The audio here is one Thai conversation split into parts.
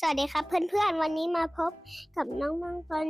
สวัสดีครับเพื่อนๆ วันนี้มาพบกับน้องมังกร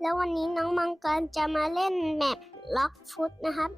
แล้ววันนี้น้องมังกรจะมาเล่นแมปล็อกฟุตนะครับ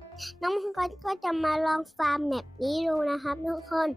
น้องมังกรก็จะมาลองฟาร์มแมปนี้ดูนะครับทุกคน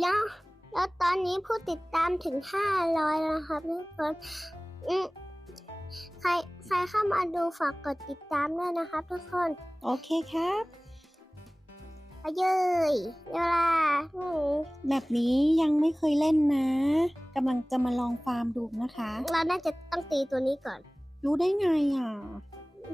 แล้วแล้วตอนนี้ผู้ติดตามถึง 500 แล้วครับทุกคนอืใครใครเข้ามาดูฝากกดติดตามด้วยนะครับทุกคน โอเคครับ ไปเย้ยเวลาอืมแบบนี้ยังไม่เคยเล่นนะกำลังจะมาลองฟาร์มดูนะคะ เราน่าจะต้องตีตัวนี้ก่อน รู้ได้ไงอะ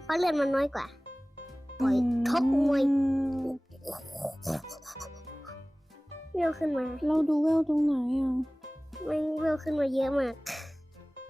เพราะเลือดมันน้อยกว่าปล่อยทบมวยอืมเวลขึ้นมา เราดูเวลตรงไหนอะมันเวลขึ้นมาเยอะมากเ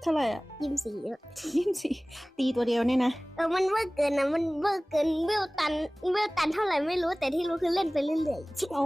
ท่าไหร่อะยิ้มสีแล้วยี่สิตีตัวเดียวเนี่ยนะ เออมันเวอร์เกินนะมันเวอร์เกินเวลตันเวลตันเท่าไหร่ไม่รู้แต่ที่รู้คือเล่นไปเรื่อยโอ้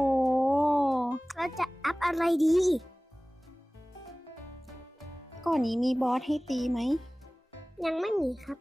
ๆเราจะอัพอะไรดีก่อนนี้มีบอสให้ตีไหม ยังไม่มีครับ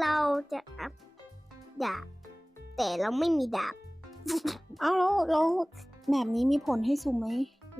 เราจะอัพดาบแต่เราไม่มีดาบเอ้าแล้วแล้วแบบนี้มีผลให้สุ่มไหม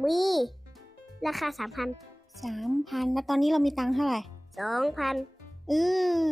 มีราคาสามพัน สามพันแล้วตอนนี้เรามีตังค์เท่าไหร่สองพันเออ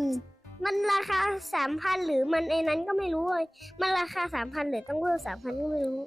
มันราคาสามพันหรือมันไอ้นั้นก็ไม่รู้เลยมันราคาสามพันหรือต้องเวลสามพันก็ไม่รู้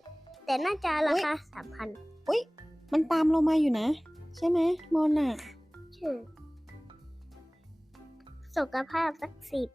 แต่น่าจะราคาสามพันมันตามเรามาอยู่นะ ใช่ไหมมอนอะใช่สุขภาพสักสิบ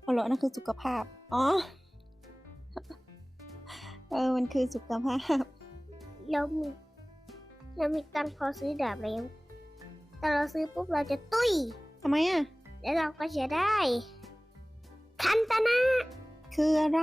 เอาเหรอนั่นคือสุขภาพ อ๋อ เออ มันคือสุขภาพ แล้วมี เรามีตังค์พอซื้อดาบแล้ว แต่เราซื้อปุ๊บเราจะตุ้ย ทำไมอะ แล้วเราก็จะได้ คันตนะ คืออะไร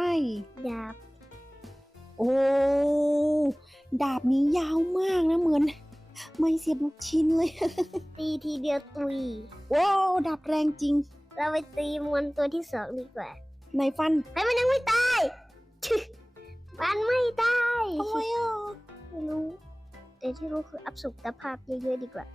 ดาบ โอ้ ดาบนี้ยาวมากนะ เหมือน ไม่เสียบลูกชิ้นเลย ตีทีเดียวตุย ว้าว ดาบแรงจริง เราไปตีมวนตัวที่สองดีกว่าในฟันให้มันยังไม่ตาย มันไม่ตายทำไมอะไม่รู้ แต่ที่รู้คืออัพสุขภาพเยอะๆดีกว่า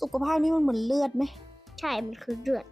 สุขภาพนี่มันเหมือนเลือดไหม ใช่ มันคือเลือด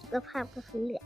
สุขภาพก็คือเลือด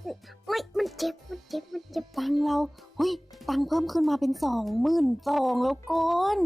เฮ้ยเฮ้ยมันเจ็บ มันเจ็บ มันเจ็บ ตังค์เราเฮ้ย ตังค์เพิ่มขึ้นมาเป็นสองหมื่นสองแล้วก่อน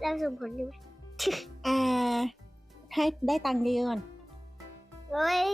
แล้วส่งผลดีไหมอ่า ให้ได้ตังค์เยอะก่อนเฮ้ยไอ้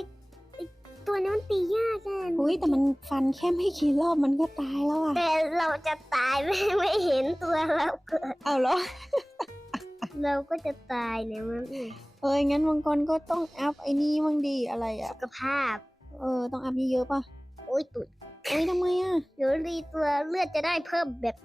ตัวนี้มันตียากอะอุ้ยแต่มันฟันแค่ไม่กี่รอบมันก็ตายแล้วอะ แต่เราจะตายไม่ไม่เห็นตัวเราเกิด เอาเหรอ เราก็จะตายเนี่ยมันเนี่ยเอ้ยงั้นมังกรก็ต้องอัพไอ้นี่มั่งดีอะไรอะ สุขภาพ เออ ต้องอัพเยอะๆป่ะ โอ้ยตุดเอ้ยทำไมอะ เดี๋ยวรีตัวเลือดจะได้เพิ่มแบบ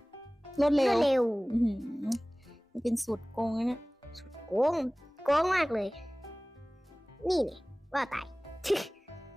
รวดเร็รววดเร็วอื้อหือมันเป็นสูตรโกงนะเนี่ยโกงโกงมากเลย นี่เนี่ยว่าตาย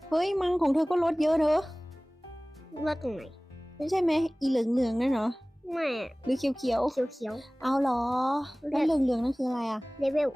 เฮ้ยมังของเธอก็ลดเยอะเธอลดตรงไหนไม่ใช่ไหมอีเหลืองๆนั่นเหรอไม่อะหรือเขียวเขียวเขียวๆเอาเหรอแล้วเหลืองๆนั่นคืออะไรอะเลเวล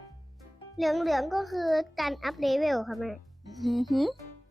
เหลืองเหลืองๆก็คือการอัพเลเวลค่ะแม่อือหือ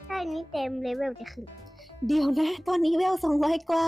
ถ้าอันนี้เต็มเลเวลจะขึ้นเดี๋ยวนะ ตอนนี้เวลสองร้อยกว่า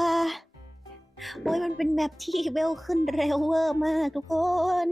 โอ้ยมันเป็นแบบที่เวลขึ้นเร็วเวอร์มากทุกคน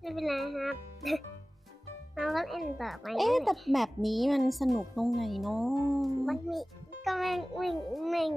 ไม่เป็นไรครับ เราก็เล่นต่อไปเอ๊ะแต่แบบนี้มันสนุกตรงไหนเนาะมันมีก็แม่งแม่งแม่ง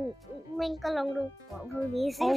แม่งก็ลองดูของพวกนี้สิโอ้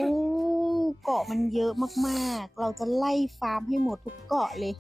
เกาะมันเยอะมากๆ เราจะไล่ฟาร์มให้หมดทุกเกาะเลย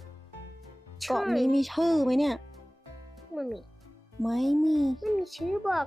เกาะนี้มีชื่อไหมเนี่ยมันมีไม่มีมันมีชื่อบอก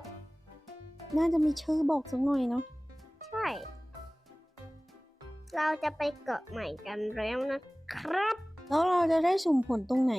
น่าจะมีชื่อบอกสักหน่อยเนาะใช่ เราจะไปเกาะใหม่กันแล้วนะครับ แล้วเราจะได้สุ่มผลตรงไหน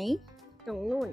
ตรงนู่น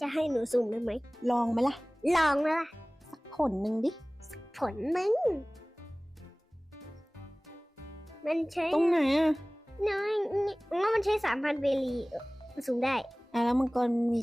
จะให้หนูสุ่มได้ไหม ลองไหมล่ะ ลองแล้วล่ะ สักผลหนึ่งดิผลหนึ่งมันใช้ตรงไหนอะน้อยนี่ว่ามันใช้สามพันเบลีเออมันสุ่มได้ อะแล้วมันก็มี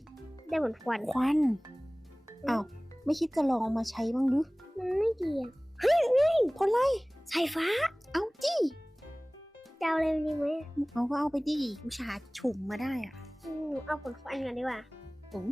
ได้เหมือนควันควันอ้าวไม่คิดจะลองเอามาใช้บ้างหรือมันไม่ดีอะผลไรสายฟ้า เอาจี้จะเอาอะไรดีไหมอะเอาก็เอาไปดิอุตส่าห์ฉุ่มมาได้อะ อืมหนูเอาผลควันกันดีกว่าอืม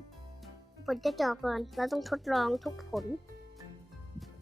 ผลจะจอกก่อน เราต้องทดลองทุกผล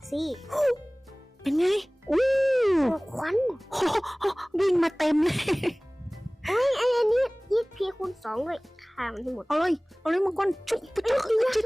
สิเป็นไง อู้ผลควันวิ่งมาเต็มเลยไอ้อันนี้ยี่พีคูณสองเลยฆ่ามันให้หมดเอาเลยเอาเลยมังกรจุ๊บจุ๊บจุ๊บจุ๊บ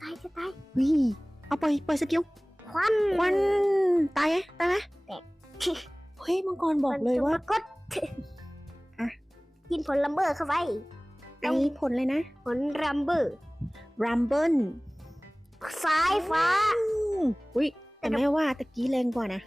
ตายจะตายวิเอาไปเปิดสกิลควันควันตายไหมตายไหมแตกเฮ้ยมังกรบอกเลยว่า มันจะมกด นผลลัมเบอร์เข้าไปอันนี้ผลเลยนะ ผลลัมเบอร์รัมเบิลสายฟ้า อุ้ยแต่แม่ว่าตะกี้แรงกว่านะ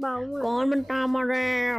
เบามากก่อนมันตามมาแล้ว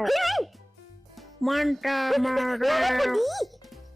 มันตามมาแล้ว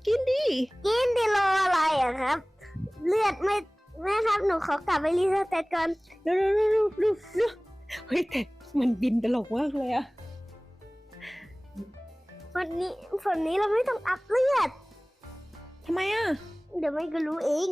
กินดิ กินดิโลอะไรอะครับ เลือดไม่แม่ครับหนูขอกลับไปรีสเตตก่อนเร็วเร็วเร็วเร็วเร็วเร็วเฮ้ยแต่มันบินตลกมากเลยอะ วันนี้ฝนนี้เราไม่ต้องอัพเลือด ทำไมอะเดี๋ยวไม่ก็รู้เอง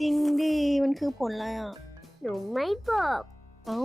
จริงดิมันคือผลอะไรอะหนูไม่บอกเอ้า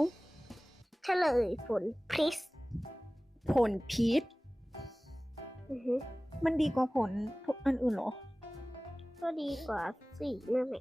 เฉลยผลพริสผลพีชอือฮึมันดีกว่าผลทุกอันอื่นเหรอ ก็ดีกว่าสิแม่แม่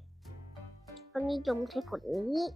ก็นิยมใช้ผลนี้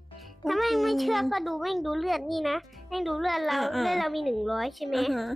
ถ้าแม่งไม่เชื่อก็ดูแม่งดูเลือดนี่นะแม่งดูเลือดเราอ่าๆ เลือดเรามีหนึ่งร้อยใช่ไหม อ่าฮะ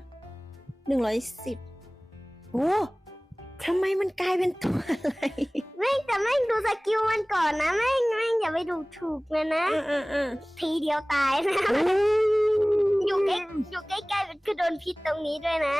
หนึ่งร้อยสิบโอ้ทำไมมันกลายเป็นตัวอะไรแม่งแต่แม่งดูสกิลมันก่อนนะแม่งแม่งอย่าไปดูถูกเลยนะอ่าอ่าอ่าทีเดียวตายนะอยู่ใกล้อยู่ใกล้ๆคือโดนพิษตรงนี้ด้วยนะ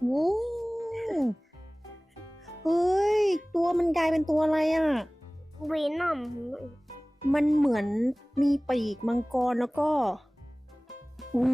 โอ้เฮ้ย ตัวมันกลายเป็นตัวอะไรอะ เวนอมมันเหมือนมีปีกมังกรแล้วก็โอ้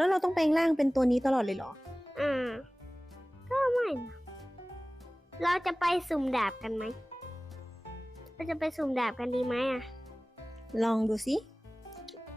แล้วเราต้องแปลงร่างเป็นตัวนี้ตลอดเลยเหรอ อ่า ก็ไม่นะเราจะไปสุ่มดาบกันไหม เราจะไปสุ่มดาบกันดีไหมอะ ลองดูสิ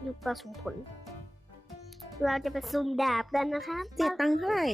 ดูต่อสุ่มผล เราจะไปสุ่มดาบกันนะครับเสียตังค์เท่าไหร่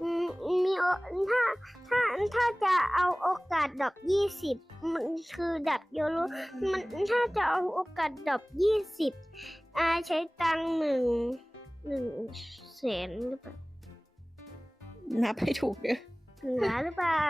อืมมีโอถ้า ถ้า ถ้าจะเอาโอกาสดรอปยี่สิบ มันคือดับโยโรมันถ้าจะเอาโอกาสดรอปยี่สิบอาใช้ตังค์หนึ่ง หนึ่งแสนหรือเปล่านับให้ถูกเด้อหนึ่งล้านหรือเปล่า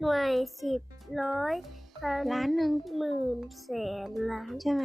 หน่วยสิบร้อยพันล้านหนึ่งหมื่นแสนล้านใช่ไหม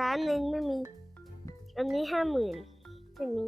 ล้านหนึ่งไม่มี อันนี้ห้าหมื่นไม่มี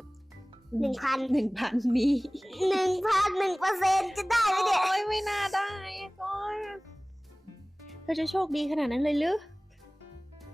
หนึ่งพันหนึ่งพันมีหนึ่งพันหนึ่งเปอร์เซ็นจะได้ไหมเนี่ยโอ้ยไม่น่าได้ก้อนเธอจะโชคดีขนาดนั้นเลยหรือ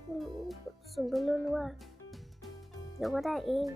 อืมสุ่มไปรัวๆเดี๋ยวก็ได้เอง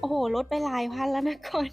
โอ้โห ลดไปหลายพันแล้วนะก่อน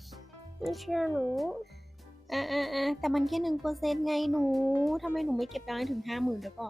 ไม่เชื่อหนู อ่าอ่าอ่าแต่มันแค่หนึ่งเปอร์เซ็นไงหนูทำไมหนูไม่เก็บตังค์ให้ถึงห้าหมื่นแล้วก็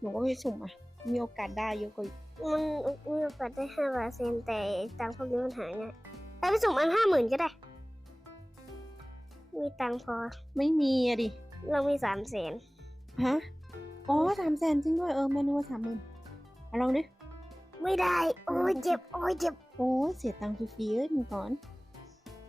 หนูก็ไปสุ่มอะ มีโอกาสได้เยอะกว่ามันมีโอกาสได้ห้าเปอร์เซ็นแต่ตังค์พวกนี้มันหายง่ายแต่ไปสุ่มอันห้าหมื่นก็ได้ มีตังค์พอ ไม่มีอะดิ เรามีสามแสนฮะ อ๋อสามแสนจริงด้วยเออแม่นึกว่าสามหมื่นลองดิ ไม่ได้ โอ้ยเจ็บ โอ้ยเจ็บ โอ้เสียตังค์ฟรีๆเอ้ยมึงก่อน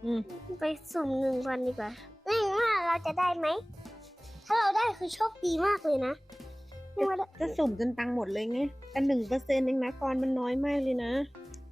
อืมไปสุ่มหนึ่งพันดีกว่านี่ว่าเราจะได้ไหม ถ้าเราได้คือโชคดีมากเลยนะนี่ว่าได้จะสุ่มจนตังค์หมดเลยไงแต่หนึ่งเปอร์เซ็นต์เองนะก่อนมันน้อยมากเลยนะ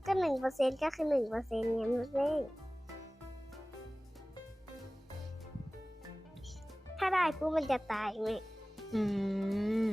ก็หนึ่งเปอร์เซ็นก็คือหนึ่งเปอร์เซ็นต์ไงมันเร่งถ้าได้ปุ๊บมันจะตายไหมอืม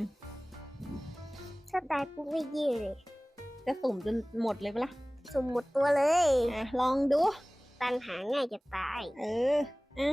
ถ้าตายปุ๊บไม่ยี่เลย จะสุ่มจนหมดเลยปะล่ะ สุ่มหมดตัวเลยอะลองดู ตังหาง่ายจะตาย เอออะ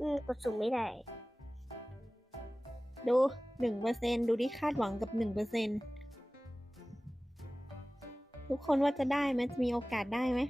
อืมกดสุ่มไม่ได้ ดูหนึ่งเปอร์เซ็นดูที่คาดหวังกับหนึ่งเปอร์เซ็นทุกคนว่าจะได้ไหมจะมีโอกาสได้ไหม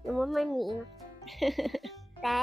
หรือว่าไม่มีนะแต่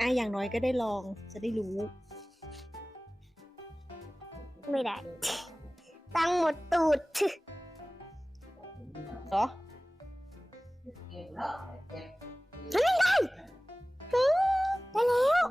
อะอย่างน้อยก็ได้ลองจะได้รู้ ไม่ได้ ตังหมดตูด เหรอได้แล้ว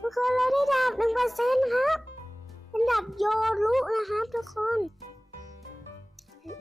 ทุกคนเราได้ดาบหนึ่งเปอร์เซ็นต์ครับเป็นดาบโยรุนะครับทุกคน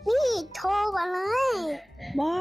นี่โทรมาเลยว้า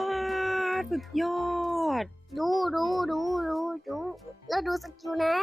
สุดยอด ดูดูดูดูดูแล้วดูสกิลนะ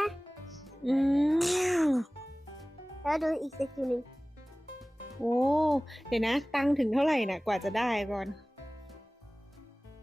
อืมแล้วดูอีกสกิลหนึ่ง โอ้ เดี๋ยวนะ ตังค์ถึงเท่าไหร่น่ะ กว่าจะได้ก่อน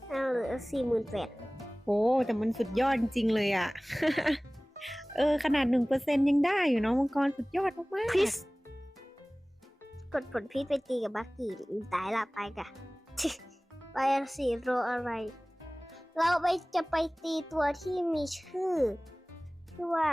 เอาเหลือสี่หมื่นแปดโอ้ แต่มันสุดยอดจริงๆเลยอะเออ ขนาดหนึ่งเปอร์เซ็นยังได้อยู่เนาะมังกรสุดยอดมากๆพิสกดผลพิษไปตีกับบักกี้ตายละไปกะไปสี่โรอะไร เราไปจะไปตีตัวที่มีชื่อ ชื่อว่า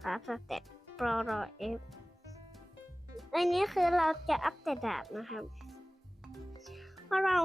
ขาสเตตโปรโรเอฟ อันนี้คือเราจะอัปเดตดาบนะครับเพราะเรา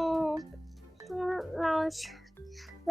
เร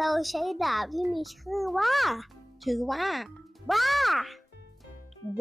าใช้ดาบที่มีชื่อว่าชื่อว่า ว่า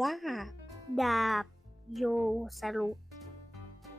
ว่า ดาบโยสรุ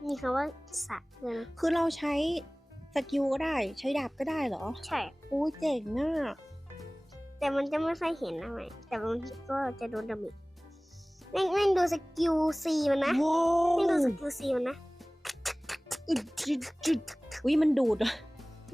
มีคำว่าสัตว์เลยนะคือเราใช้สกิลก็ได้ ใช้ดาบก็ได้เหรอ ใช่โอ้ยเจ๋งน่ะแต่มันจะไม่ค่อยเห็นนะไหมแต่มันก็จะโดนดาเมิ แม่งแม่งดูสกิลซีมันนะว้าแม่งดูวสกิลซีมันนะอึดจุดจุดอุ้ยมันดูดอะ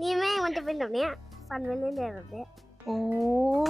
นี่แม่งมันจะเป็นแบบเนี้ย ฟันไปเรื่อยๆแบบเนี้ย โอ้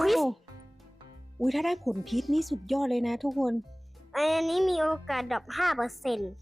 พิษอุ้ยถ้าได้ผลพิษนี่สุดยอดเลยนะทุกคน อันนี้มีโอกาสดรอปห้าเปอร์เซ็นต์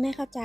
ไม่เข้าใจ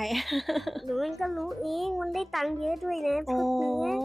หนูมันก็รู้เอง มันได้ตังค์เยอะด้วยนะพโอ้วกเนี้ย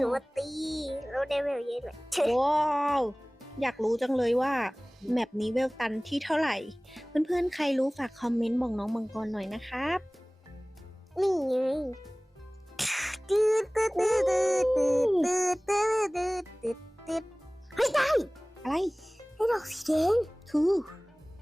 หนูมาตี แล้วได้เวลเยอะด้วย ว้าว อยากรู้จังเลยว่า แมปนี้เวลตันที่เท่าไหร่ เพื่อนๆ ใครรู้ฝากคอมเมนต์บอกน้องมังกรหน่อยนะครับ นี่ไงตืดตืดตืดตืดตืดตืดตืดตืดตืดเฮ้ยได้ อะไรให้ดอกสีแดงคือ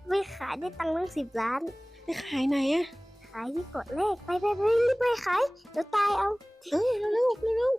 ไม่ขายได้ตังค์ตั้งสิบล้าน ไปขายไหนอะขายที่กดเลขไปไปไปรีบไปขายเดี๋ยวตายเอาเออเร็วๆเร็ว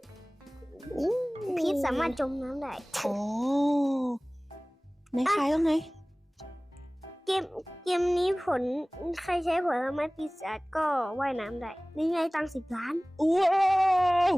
ๆอู้พีชสามารถจมน้ำได้อ๋อ ไหนขายตรงไหน เกมเกมนี้ผลใครใช้ผลไม้ปีศาจก็ว่ายน้ำได้ นี่ไงตังสิบล้านว้าว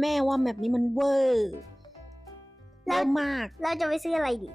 แม่ว่าแมปนี้มันเวอร์แล้เววอร์มาก เราจะไปซื้ออะไรดี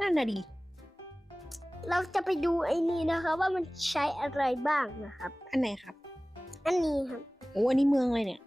นั่นน่ะดิ เราจะไปดูไอ้นี่นะคะ ว่ามันใช้อะไรบ้างนะครับ อันไหนครับ อันนี้ครับโอ้อันนี้เมืองอะไรเนี่ย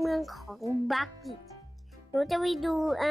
เมืองของบักกี้หนูจะไปดูอ่า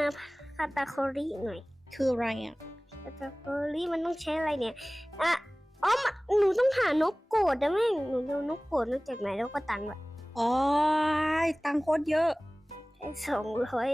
คาตาโคริหน่อย คืออะไรอะ คาตาโคริมันต้องใช้อะไรเนี่ยอะอ๋อมาหนูต้องหานกโกดนะแม่งหนูดูนกโกดมาจากไหนแล้วก็ตังค์แบบอ๋อตังค์โคตรเยอะ ใช้สองร้อย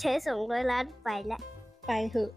ใช้สองร้อยล้านไปแล้วไปเถอะ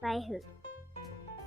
ไปเหอะ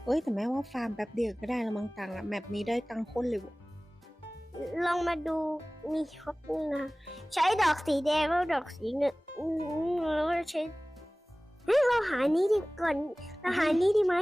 เอ้ยแต่แม่ว่าฟาร์มแป๊บเดียวก็ได้ละมังตังค์อะแมปนี้ได้ตังค์โคนเลยว่ะลองมาดูมีครบนี่นะ ใช้ดอกสีแดงแล้วดอกสีเงินอืมแล้วก็ใช้ เฮ้ยเราหานี้ดีก่อนเราหานี้ดีไหม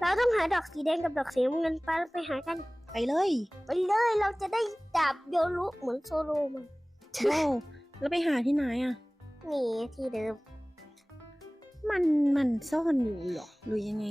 เราต้องหาดอกสีแดงกับดอกสีน้ำเงินไปแล้วไปหากัน ไปเลยไปเลยเราจะได้ดาบโยรุเหมือนโซโลมันว้าวแล้วไปหาที่ไหนอะ นี่ที่เดิม มันมันซ่อนอยู่เหรอหรือยังไง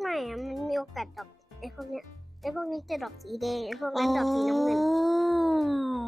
ไม่อะมันมีโอกาสดอกไอ้พวกเนี้ยไอ้พวกนี้จะดอกสีแดงไอ้พวกนั้นดอกสีน้ำเงินอ๋อ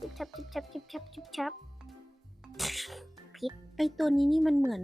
ชิบชับชิบชับชิบชับ ชิบชับไอตัวนี้นี่มันเหมือน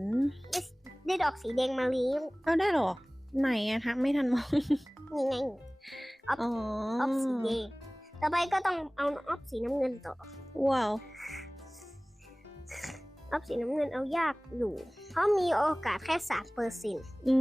ได้ดอกสีแดงมาเลี้ยงเอาได้เหรอ ไหนอะทักไม่ทันมองนี่ไงอ๋อออฟสีแดงต่อไปก็ต้องเอาออฟสีน้ำเงินต่อ ว้าวออฟสีน้ำเงินเอายากอยู่ เพราะมีโอกาสแค่สามเปอร์เซ็นต์อื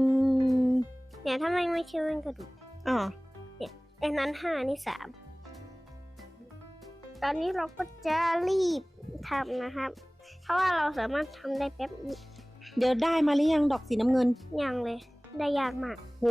มเนี่ยถ้าไม่ไม่เชื่อมันก็ดูอ๋อไอ้นั้นห้านี่สามตอนนี้เราก็จะรีบทำนะครับ เพราะว่าเราสามารถทำได้แป๊บเดี๋ยวได้มาหรือยังดอกสีน้ำเงิน ยังเลย ได้ยากมาก โห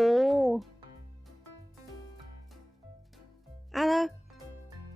อะแล้ว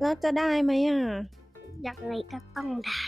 แล้วจะได้ไหมอะ อยากไงก็ต้องได้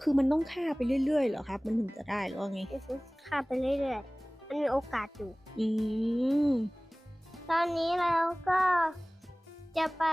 คือมันต้องฆ่าไปเรื่อยๆเหรอครับ มันถึงจะได้หรือว่าไงอือฮึข้ามไปเรื่อยๆ มันมีโอกาสอยู่ อืม ตอนนี้เราก็จะไป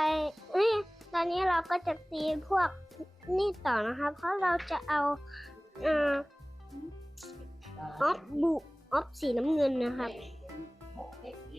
เอ้ยตอนนี้เราก็จะตีพวก นี่ต่อนะคะเพราะเราจะเอาเอ่อออฟบุออฟสีน้ำเงินนะครับ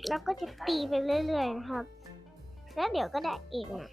เราก็จะตีไปเรื่อยๆนะครับ แล้วเดี๋ยวก็ได้เองนะ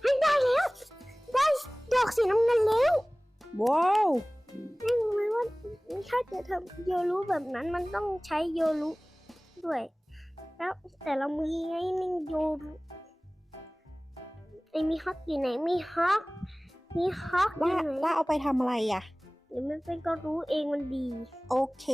เฮ้ยได้แล้วได้ดอกสีน้ำเงินแล้วว้าวไม่รู้ไหมว่าถ้าจะทำโยรุแบบนั้นมันต้องใช้โยรุด้วย แล้วแต่เรามีไอ้นี่โยรุไอ้มีฮอกอยู่ไหนมีฮอก มีฮอกอว่ายู่ไหนว่าเอาไปทำอะไรอะ เดี๋ยวมันเป็นก็รู้เองมันดี โอเค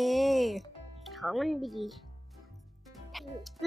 ของมันดี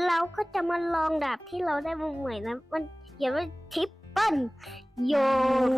เราก็จะมาลองดาบที่เราได้มาใหม่นะ มันเขียนว่าทริปเปิลโย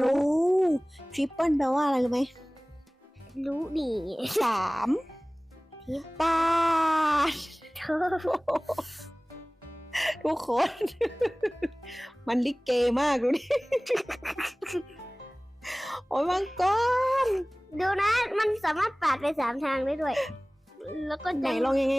โอ้รุทริปเปิลแปลว่าอะไรรู้ไหม รู้ดีสามบาทเธอทุกคน มันลิเกมากดูดิ โอ้ยมังกรดูนะ มันสามารถปาดไปสามทางได้ด้วย แล้วก็ไหนจะลองยังไง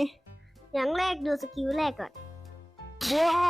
อย่างแรกดูสกิลแรกก่อน ว้า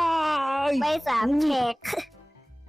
วไปสามแฉก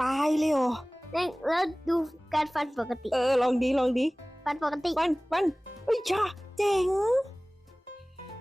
ตายเลยเหรอแล้วแล้วดูการฟันปกติ เออ ลองดีลองดี ฟันปกติวันวันเอ้ยจ้าเจ๋ง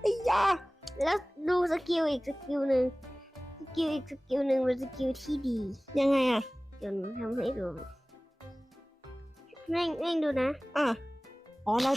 ไอ้ยาแล้วดูสกิลอีกสกิลหนึ่งสกิลอีกสกิลหนึ่งเป็นสกิลที่ดี ยังไงอะเดี๋ยวหนูทำให้ดู เร่งเร่งดูนะ อะอ๋อเรา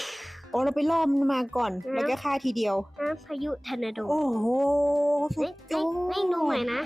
อ๋อเราไปล่อมันมาก่อนอืมแล้วก็ฆ่าทีเดียวนะพายุทอร์นาโดโอ้โหสุเร่ดงยเร่องดเร่งดูใหม่นะ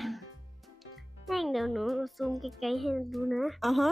เร่งเดี๋ยวหนูซูมไกลๆให้ดูนะ อะฮะ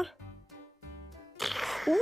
อู้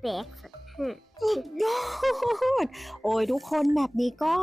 แตกสักห้าสุดยอด โอ้ยทุกคนแบบนี้ก็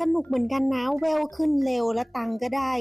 สนุกเหมือนกันนะเวลขึ้นเร็วและตังค์ก็ได้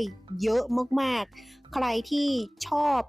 เยอะมากๆ ใครที่ชอบ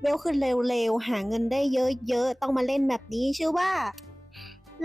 เวลขึ้นเร็วๆ หาเงินได้เยอะๆ ต้องมาเล่นแบบนี้ชื่อว่า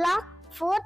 ล็อกฟุต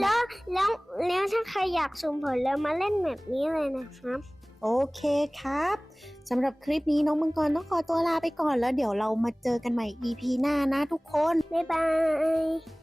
แล้วแล้วแล้วถ้าใครอยากสุ่มผลแล้วมาเล่นแบบนี้เลยนะครับ โอเคครับสำหรับคลิปนี้น้องมังกรต้องขอตัวลาไปก่อนแล้วเดี๋ยวเรามาเจอกันใหม่ EP หน้านะทุกคน บ๊ายบาย